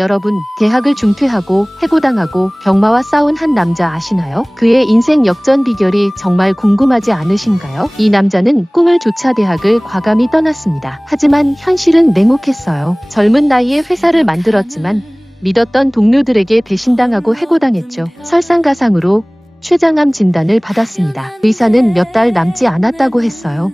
여러분, 대학을 중퇴하고 해고당하고 병마와 싸운 한 남자 아시나요? 그의 인생 역전 비결이 정말 궁금하지 않으신가요? 이 남자는 꿈을 조차 대학을 과감히 떠났습니다. 하지만 현실은 냉혹했어요. 젊은 나이에 회사를 만들었지만 믿었던 동료들에게 배신당하고 해고당했죠. 설상가상으로 췌장암 진단을 받았습니다. 의사는 몇 달 남지 않았다고 했어요.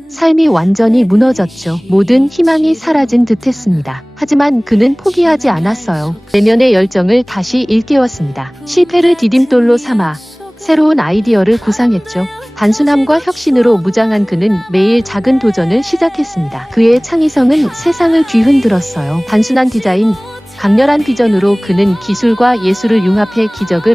삶이 완전히 무너졌죠. 모든 희망이 사라진 듯 했습니다. 하지만 그는 포기하지 않았어요. 내면의 열정을 다시 일깨웠습니다. 실패를 디딤돌로 삼아 새로운 아이디어를 구상했죠. 단순함과 혁신으로 무장한 그는 매일 작은 도전을 시작했습니다. 그의 창의성은 세상을 뒤흔들었어요. 단순한 디자인, 강렬한 비전으로 그는 기술과 예술을 융합해 기적을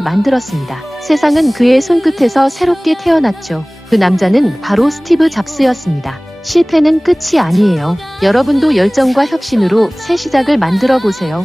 만들었습니다. 세상은 그의 손끝에서 새롭게 태어났죠. 그 남자는 바로 스티브 잡스였습니다. 실패는 끝이 아니에요. 여러분도 열정과 혁신으로 새 시작을 만들어 보세요.